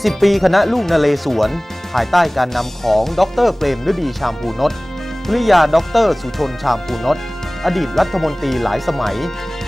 20 ปีคณะลูกนเรศวรภายใต้การนำของดรเปรมฤดีชามพูนนท์ภริยาดรสุชนชามพูนนท์อดีตรัฐมนตรีหลายสมัย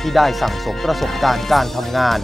ที่ได้สั่งสมประสบการณ์การทำงาน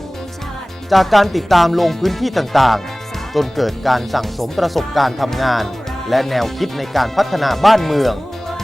จากการติดตามลงพื้นที่ต่างๆ จนเกิดการสั่งสมประสบการณ์ทำงาน และแนวคิดในการพัฒนาบ้านเมือง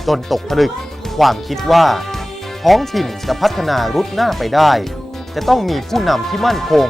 จนตกผลึก ความคิดว่า ท้องถิ่นจะพัฒนารุดหน้าไปได้ จะต้องมีผู้นำที่มั่นคง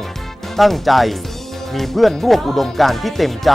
ตั้งใจ มีเพื่อนร่วมอุดมการณ์ที่เต็มใจ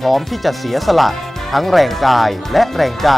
พร้อมที่จะเสียสละ ทั้งแรงกายและแรงใจ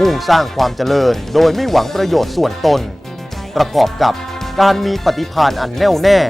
มุ่งสร้างความเจริญโดยไม่หวังประโยชน์ส่วนตน ประกอบกับการมีปฏิภาณอันแน่วแน่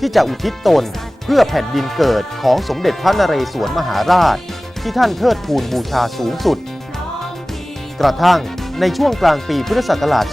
ที่จะอุทิศตนเพื่อแผ่นดินเกิดของสมเด็จพระนเรศวรมหาราช ที่ท่านเทิดทูนบูชาสูงสุด กระทั่งในช่วงกลางปีพุทธศักราช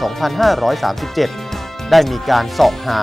2537 ได้มีการเสาะหา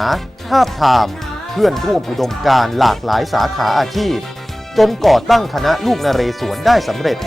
ทาบทาม พื่อนร่วมอุดมการหลากหลายสาขาอาชีพ จนก่อตั้งคณะลูกนเรศวรได้สำเร็จ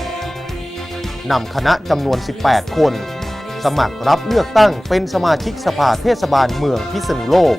นำคณะจำนวน 18 คน สมัครรับเลือกตั้งเป็นสมาชิกสภาเทศบาลเมืองพิษณุโลก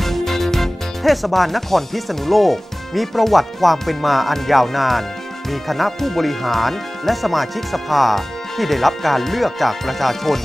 เทศบาลนครพิษณุโลก มีประวัติความเป็นมาอันยาวนาน มีคณะผู้บริหารและสมาชิกสภาที่ได้รับการเลือกจากประชาชน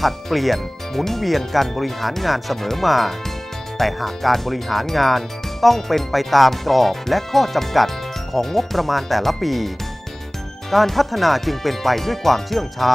ผัดเปลี่ยนหมุนเวียนการบริหารงานเสมอมา แต่หากการบริหารงาน ต้องเป็นไปตามกรอบและข้อจำกัดของงบประมาณแต่ละปี การพัฒนาจึงเป็นไปด้วยความเชื่องช้า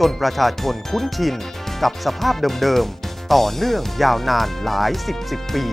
จนประชาชนคุ้นชินกับสภาพเดิมๆ ต่อเนื่องยาวนานหลายสิบสิบปี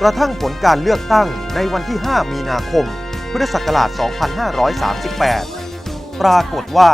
กระทั่งผลการเลือกตั้งในวันที่ 5 มีนาคม พุทธศักราช 2538 ปรากฏว่า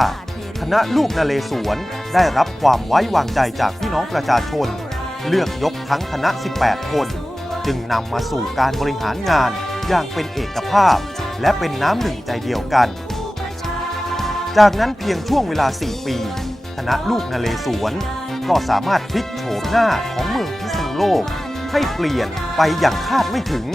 คณะลูกนาเรศวรได้รับความไว้วางใจจากพี่น้องประชาชน เลือกยกทั้งคณะ 18 คน จึงนำมาสู่การบริหารงานอย่างเป็นเอกภาพ และเป็นน้ำหนึ่งใจเดียวกัน จากนั้นเพียงช่วงเวลา 4 ปี คณะลูกนเรศวรก็สามารถพลิกโฉมหน้าของเมืองพิษณุโลก ให้เปลี่ยนไปอย่างคาดไม่ถึง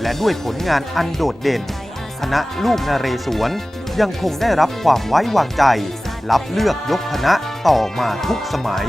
และด้วยผลงานอันโดดเด่น คณะลูกนเรศวรยังคงได้รับความไว้วางใจ รับเลือกยกคณะต่อมาทุกสมัย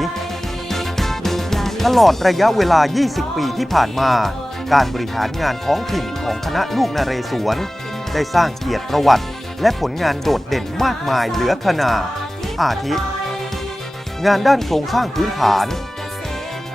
ตลอดระยะเวลา 20 ปีที่ผ่านมา การบริหารงานท้องถิ่นของคณะลูกนเรศวร ได้สร้างเกียรติประวัติ และผลงานโดดเด่นมากมายเหลือขนา อาทิ งานด้านโครงสร้างพื้นฐาน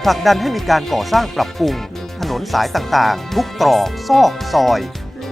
ผลักดันให้มีการก่อสร้างปรับปรุง ถนนสายต่างๆ ทุกตรอกซอกซอย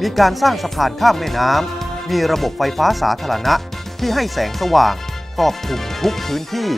มีการสร้างสะพานข้ามแม่น้ำมีระบบไฟฟ้าสาธารณะที่ให้แสงสว่างครอบคลุมทุกพื้นที่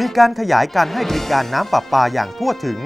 มีการขยายการให้บริการน้ำประปาอย่างทั่วถึง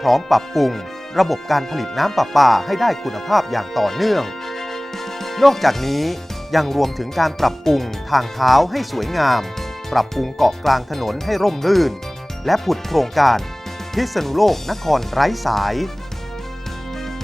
พร้อมปรับปรุง ระบบการผลิตน้ำประปาให้ได้คุณภาพอย่างต่อเนื่อง นอกจากนี้ยังรวมถึงการปรับปรุงทางเท้าให้สวยงาม ปรับปรุงเกาะกลางถนนให้ร่มรื่น และผุดโครงการ พิษณุโลกนครไร้สาย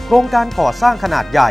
โครงการก่อสร้างขนาดใหญ่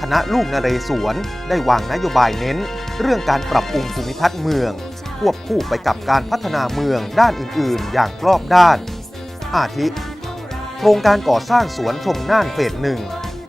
คณะลูกนเรศวรได้วางนโยบายเน้น เรื่องการปรับปรุงภูมิทัศน์เมือง ควบคู่ไปกับการพัฒนาเมืองด้านอื่น ๆ อย่างรอบด้าน อาทิ โครงการก่อสร้างสวนชมน่านเฟสหนึ่ง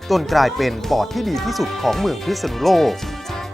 จนกลายเป็นปอดที่ดีที่สุดของเมืองพิษณุโลก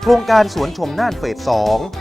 โครงการสวนชมน่านเฟส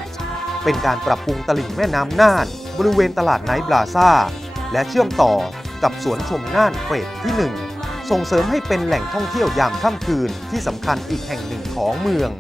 2เป็นการปรับปรุงตลิ่งแม่น้ำน่าน บริเวณตลาดไนท์บลาซ่า และเชื่อมต่อกับสวนชมน่านเฟสที่ 1 ส่งเสริมให้เป็นแหล่งท่องเที่ยวยามค่ำคืนที่สำคัญอีกแห่งหนึ่งของเมือง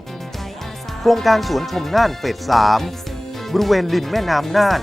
โครงการสวนชมน่านเฟส3 บริเวณริมแม่น้ำน่าน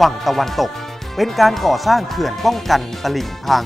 ฝั่งตะวันตก เป็นการก่อสร้างเขื่อนป้องกันตลิ่งพัง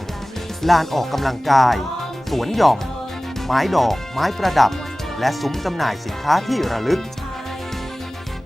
ลานออกกำลังกาย สวนหย่อม ไม้ดอก ไม้ประดับ และซุ้มจำหน่ายสินค้าที่ระลึก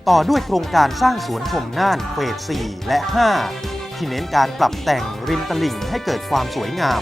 ต่อด้วยโครงการสร้างสวนชมน่านเฟส 4 และ 5 ที่เน้นการปรับแต่งริมตลิ่งให้เกิดความสวยงาม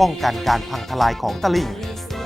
ป้องกันการพังทลายของตลิ่ง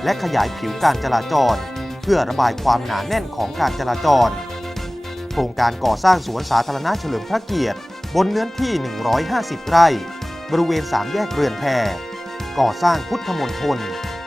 และขยายผิวการจราจร เพื่อระบายความหนาแน่นของการจราจร โครงการก่อสร้างสวนสาธารณะเฉลิมพระเกียรติ บนเนื้อที่ 150 ไร่ บริเวณสามแยกเรือนแพก่อสร้างพุทธมณฑล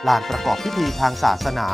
ลานประกอบพิธีทางศาสนา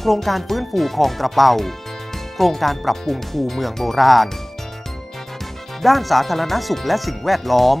โครงการฟื้นฟูคลองกระเป๋าโครงการปรับปรุงคูเมืองโบราณ ด้านสาธารณสุขและสิ่งแวดล้อม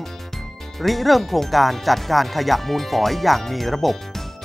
ริเริ่มโครงการจัดการขยะมูลฝอยอย่างมีระบบ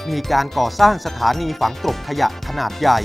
มีการก่อสร้างสถานีฝังกลบขยะขนาดใหญ่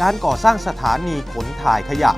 การก่อสร้างสถานีขนถ่ายขยะ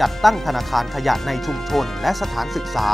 จัดตั้งธนาคารขยะในชุมชนและสถานศึกษา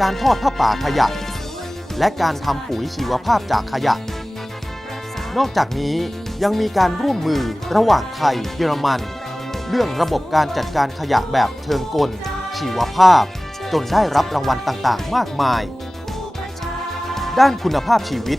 การทอดผ้าป่าขยะ และการทำปุ๋ยชีวภาพจากขยะ นอกจากนี้ยังมีการร่วมมือระหว่างไทยเยอรมัน เรื่องระบบการจัดการขยะแบบเชิงกล ชีวภาพ จนได้รับรางวัลต่างๆ มากมาย ด้านคุณภาพชีวิต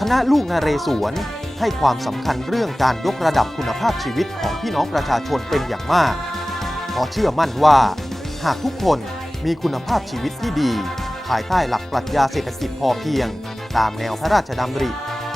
คณะลูกนาเรศวรให้ความสำคัญเรื่องการยกระดับคุณภาพชีวิตของพี่น้องประชาชนเป็นอย่างมาก เพราะเชื่อมั่นว่า หากทุกคนมีคุณภาพชีวิตที่ดี ภายใต้หลักปรัชญาเศรษฐกิจพอเพียง ตามแนวพระราชดำริ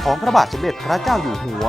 ของพระบาทสมเด็จพระเจ้าอยู่หัว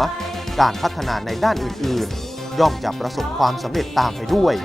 การพัฒนาในด้านอื่น ๆ ย่อมจะประสบความสำเร็จตามไปด้วย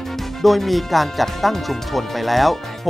โดยมีการจัดตั้งชุมชนไปแล้ว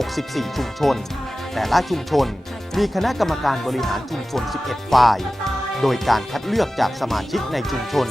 64 ชุมชน แต่ละชุมชนมีคณะกรรมการบริหารชุมชน 11 ฝ่าย โดยการคัดเลือกจากสมาชิกในชุมชน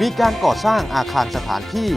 มีการก่อสร้างอาคารสถานที่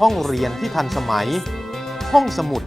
ห้องเรียนที่ทันสมัย ห้องสมุด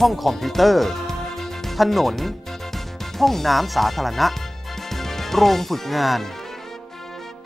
ห้องคอมพิวเตอร์ ถนน ห้องน้ำสาธารณะ โรงฝึกงาน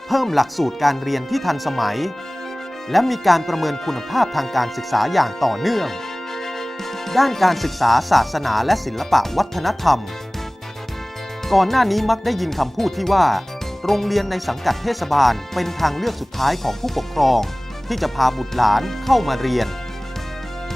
เพิ่มหลักสูตรการเรียนที่ทันสมัย และมีการประเมินคุณภาพทางการศึกษาอย่างต่อเนื่อง ด้านการศึกษาศาสนาและศิลปะวัฒนธรรม ก่อนหน้านี้มักได้ยินคำพูดที่ว่า โรงเรียนในสังกัดเทศบาลเป็นทางเลือกสุดท้ายของผู้ปกครอง ที่จะพาบุตรหลานเข้ามาเรียน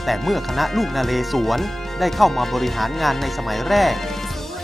แต่เมื่อคณะลูกนาเลสวนได้เข้ามาบริหารงานในสมัยแรก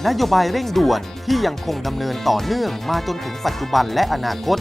นโยบายเร่งด่วนที่ยังคงดำเนินต่อเนื่องมาจนถึงปัจจุบันและอนาคต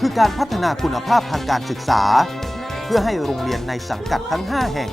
คือการพัฒนาคุณภาพทางการศึกษา เพื่อให้โรงเรียนในสังกัดทั้ง 5 แห่ง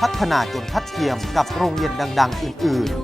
พัฒนาจนทัดเทียมกับโรงเรียนดัง ๆ อื่น ๆ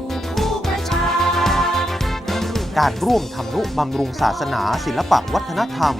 การร่วมทำนุบำรุงศาสนา ศิลปะวัฒนธรรม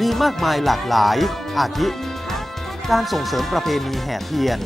มีมากมายหลากหลาย อาทิ การส่งเสริมประเพณีแห่เทียน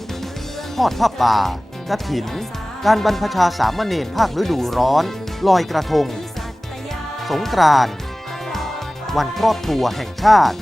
ทอดผ้าป่ากระถิน การบรรพชาสามเณรภาคฤดูร้อน ลอยกระทง สงกรานต์วันครอบครัวแห่งชาติ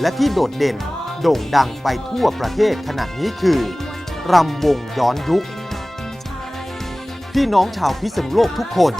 และที่โดดเด่นโด่งดังไปทั่วประเทศขณะนี้คือ รำวงย้อนยุค พี่น้องชาวพิษณุโลกทุกคน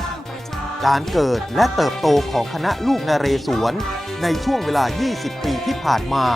การเกิดและเติบโตของคณะลูกนาเรศวร ในช่วงเวลา 20 ปีที่ผ่านมา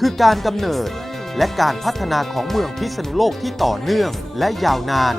คือการกำเนิดและการพัฒนาของเมืองพิษณุโลกที่ต่อเนื่องและยาวนาน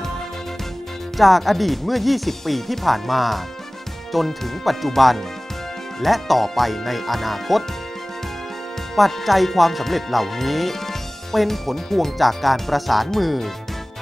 จากอดีตเมื่อ 20 ปีที่ผ่านมา จนถึงปัจจุบัน และต่อไปในอนาคต ปัจจัยความสำเร็จเหล่านี้ เป็นผลพวงจากการประสานมือ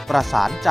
ประสานใจ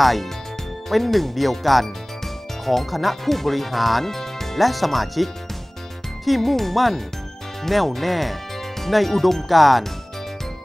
เป็นหนึ่งเดียวกัน ของคณะผู้บริหารและสมาชิก ที่มุ่งมั่น แน่วแน่ ในอุดมการณ์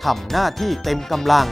ทำหน้าที่เต็มกำลัง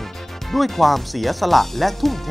ด้วยความเสียสละและทุ่มเท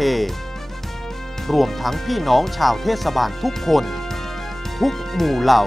รวมทั้งพี่น้องชาวเทศบาลทุกคน ทุกหมู่เหล่า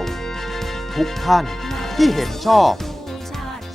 ทุกท่านที่เห็นชอบ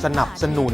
สนับสนุน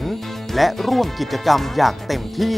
และร่วมกิจกรรมอย่างเต็มที่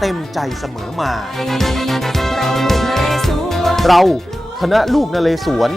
เต็มใจเสมอมา เราคณะลูกนเลสวน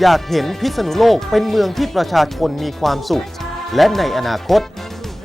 อยากเห็นพิษณุโลกเป็นเมืองที่ประชาชนมีความสุข และในอนาคต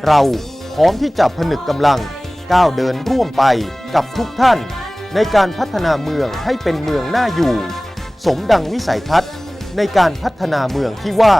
เราพร้อมที่จะผนึกกำลังก้าวเดินร่วมไปกับทุกท่าน ในการพัฒนาเมืองให้เป็นเมืองน่าอยู่ สมดังวิสัยทัศน์ในการพัฒนาเมืองที่ว่า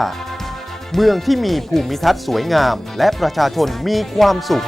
เมืองที่มีภูมิทัศน์สวยงาม และประชาชนมีความสุข